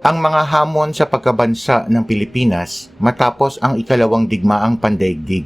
ang mga hamon sa pagkabansa ng Pilipinas matapos ang ikalawang digmaang pandaigdig.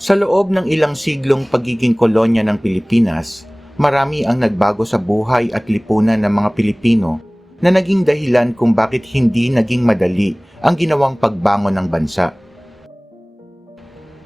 Sa loob ng ilang siglong pagiging kolonya ng Pilipinas, marami ang nagbago sa buhay at lipunan ng mga Pilipino na naging dahilan kung bakit hindi naging madali ang ginawang pagbangon ng bansa.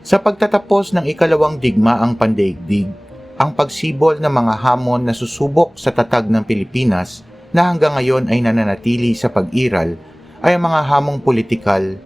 Sa pagtatapos ng ikalawang digmaang pandaigdig, ang pagsibol ng mga hamon na susubok sa tatag ng Pilipinas na hanggang ngayon ay nananatili sa pag-iral ay ang mga hamong politikal,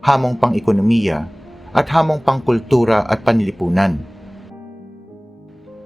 hamong pang-ekonomiya, at hamong pangkultura at panlipunan.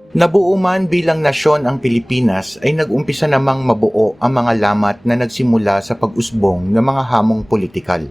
Nabuo man bilang nasyon ang Pilipinas ay nag-umpisa namang mabuo ang mga lamat na nagsimula sa pag-usbong ng mga hamong politikal.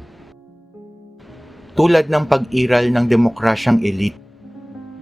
Tulad ng pag-iral ng demokrasyang elite,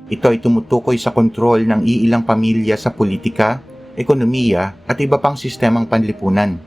ito ay tumutukoy sa kontrol ng iilang pamilya sa politika, ekonomiya at iba pang sistemang panlipunan.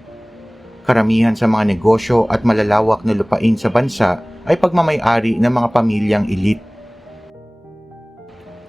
Karamihan sa mga negosyo at malalawak na lupain sa bansa ay pagmamayari ng mga pamilyang elite.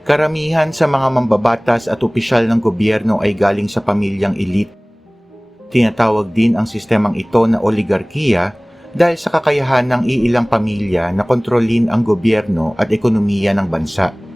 Karamihan sa mga mambabatas at opisyal ng gobyerno ay galing sa pamilyang elite. Tinatawag din ang sistemang ito na oligarkiya dahil sa kakayahan ng iilang pamilya na kontrolin ang gobyerno at ekonomiya ng bansa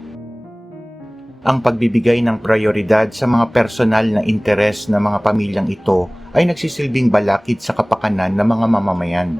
ang pagbibigay ng prioridad sa mga personal na interes ng mga pamilyang ito ay nagsisilbing balakid sa kapakanan ng mga mamamayan.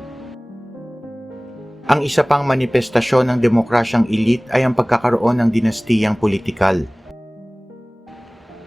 Ang isa pang manifestasyon ng demokrasyang elite ay ang pagkakaroon ng dinastiyang politikal.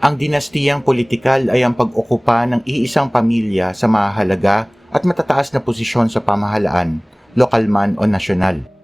Ang dinastiyang politikal ay ang pag-okupa ng iisang pamilya sa mahalaga at matataas na posisyon sa pamahalaan, lokal man o nasyonal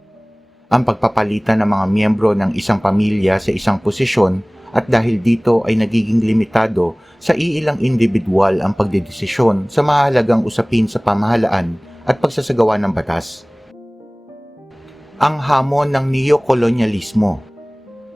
ang pagpapalitan ng mga miyembro ng isang pamilya sa isang posisyon at dahil dito ay nagiging limitado sa iilang individual ang pagdedesisyon sa mahalagang usapin sa pamahalaan at pagsasagawa ng batas. Ang hamon ng neokolonyalismo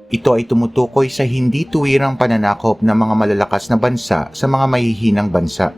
ito ay tumutukoy sa hindi tuwirang pananakop ng mga malalakas na bansa sa mga mahihinang bansa.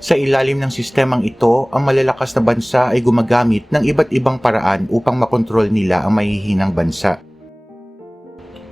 Sa ilalim ng sistemang ito, ang malalakas na bansa ay gumagamit ng iba't ibang paraan upang makontrol nila ang mahihinang bansa.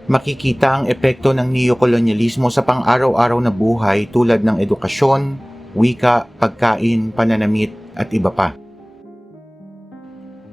Makikita ang epekto ng neokolonyalismo sa pang-araw-araw na buhay tulad ng edukasyon, wika, pagkain, pananamit at iba pa.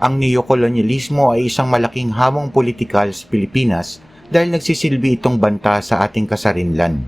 Ang neokolonyalismo ay isang malaking hamong politikal sa Pilipinas dahil nagsisilbi itong banta sa ating kasarinlan.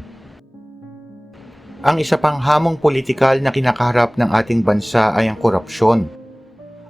Ang isa pang hamong politikal na kinakaharap ng ating bansa ay ang korupsyon.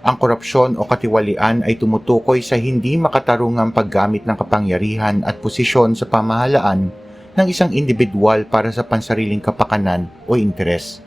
Ang korupsyon o katiwalian ay tumutukoy sa hindi makatarungang paggamit ng kapangyarihan at posisyon sa pamahalaan ng isang individual para sa pansariling kapakanan o interes.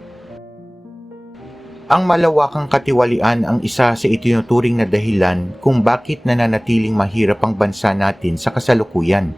Ang malawakang katiwalian ang isa sa itinuturing na dahilan kung bakit nananatiling mahirap ang bansa natin sa kasalukuyan.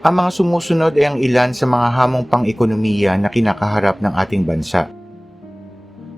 Ang mga sumusunod ay ang ilan sa mga hamong pang-ekonomiya na kinakaharap ng ating bansa.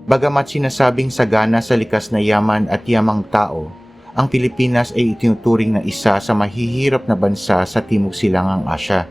Bagamat sinasabing sagana sa likas na yaman at yamang tao, ang Pilipinas ay itinuturing na isa sa mahihirap na bansa sa Timog Silangang Asya.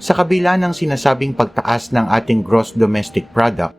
Sa kabila ng sinasabing pagtaas ng ating gross domestic product,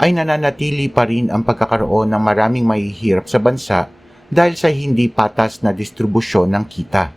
ay nananatili pa rin ang pagkakaroon ng maraming mahihirap sa bansa dahil sa hindi patas na distribusyon ng kita.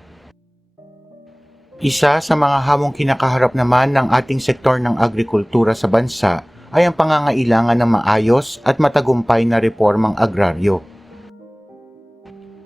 Isa sa mga hamong kinakaharap naman ng ating sektor ng agrikultura sa bansa ay ang pangangailangan ng maayos at matagumpay na reformang agraryo.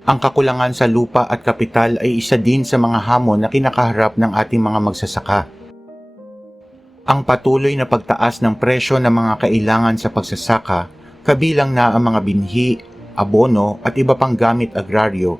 Ang kakulangan sa lupa at kapital ay isa din sa mga hamon na kinakaharap ng ating mga magsasaka. Ang patuloy na pagtaas ng presyo ng mga kailangan sa pagsasaka, kabilang na ang mga binhi, abono at iba pang gamit agraryo,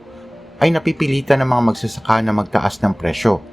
ay napipilitan ng mga magsasaka na magtaas ng presyo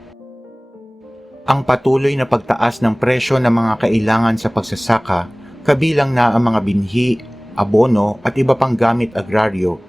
ang patuloy na pagtaas ng presyo ng mga kailangan sa pagsasaka, kabilang na ang mga binhi, abono at iba pang gamit agraryo,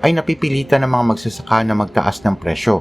ay napipilitan ng mga magsasaka na magtaas ng presyo.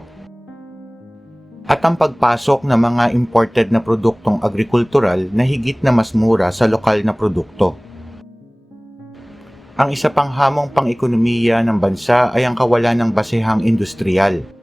At ang pagpasok ng mga imported na produktong agrikultural na higit na mas mura sa lokal na produkto. Ang isa pang hamong pang-ekonomiya ng bansa ay ang kawalan ng basehang industrial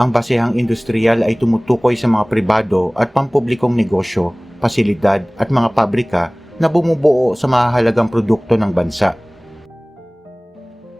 ang basehang industrial ay tumutukoy sa mga pribado at pampublikong negosyo, pasilidad at mga pabrika na bumubuo sa mahalagang produkto ng bansa.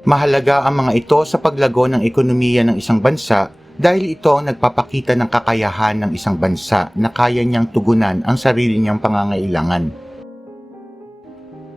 Mahalaga ang mga ito sa paglago ng ekonomiya ng isang bansa dahil ito ang nagpapakita ng kakayahan ng isang bansa na kaya niyang tugunan ang sarili niyang pangangailangan.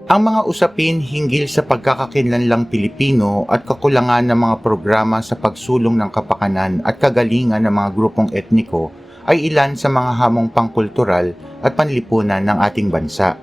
Ang mga usapin hinggil sa pagkakakilanlang Pilipino at kakulangan ng mga programa sa pagsulong ng kapakanan at kagalingan ng mga grupong etniko ay ilan sa mga hamong pangkultural at panlipunan ng ating bansa.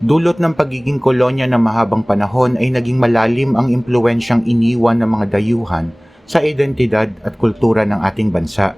Dulot ng pagiging kolonya ng mahabang panahon ay naging malalim ang impluensyang iniwan ng mga dayuhan sa identidad at kultura ng ating bansa.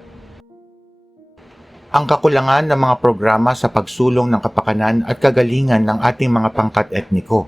Ang kakulangan ng mga programa sa pagsulong ng kapakanan at kagalingan ng ating mga pangkat etniko.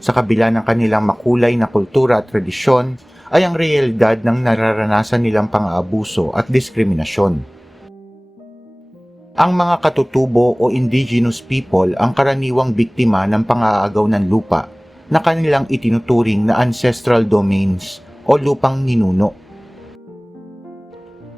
Sa kabila ng kanilang makulay na kultura at tradisyon, ay ang realidad ng nararanasan nilang pang-aabuso at diskriminasyon. Ang mga katutubo o indigenous people ang karaniwang biktima ng pang-aagaw ng lupa na kanilang itinuturing na ancestral domains o lupang ninuno.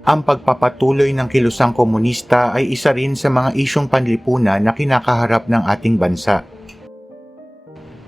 Ang pagpapatuloy ng kilusang komunista ay isa rin sa mga isyong panlipunan na kinakaharap ng ating bansa.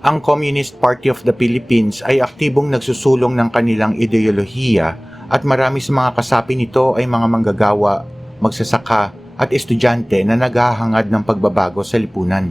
Ang Communist Party of the Philippines ay aktibong nagsusulong ng kanilang ideolohiya at marami sa mga kasapi nito ay mga manggagawa, magsasaka at estudyante na naghahangad ng pagbabago sa lipunan.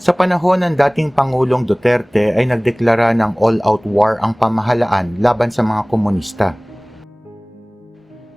Sa panahon ng dating Pangulong Duterte ay nagdeklara ng all-out war ang pamahalaan laban sa mga komunista.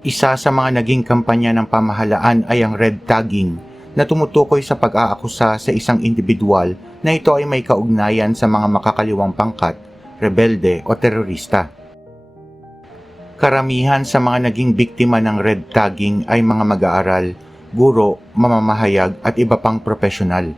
Isa sa mga naging kampanya ng pamahalaan ay ang red tagging na tumutukoy sa pag-aakusa sa isang individual na ito ay may kaugnayan sa mga makakaliwang pangkat, rebelde o terorista. Karamihan sa mga naging biktima ng red tagging ay mga mag-aaral, guro, mamamahayag at iba pang profesional.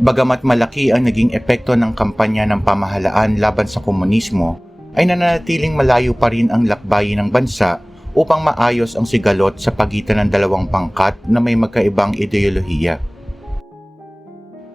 Bagamat malaki ang naging epekto ng kampanya ng pamahalaan laban sa komunismo, ay nananatiling malayo pa rin ang lakbayin ng bansa upang maayos ang sigalot sa pagitan ng dalawang pangkat na may magkaibang ideolohiya.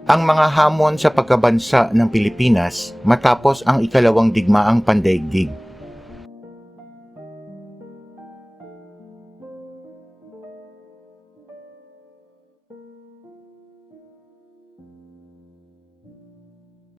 Ang mga hamon sa pagkabansa ng Pilipinas matapos ang ikalawang digmaang pandaigdig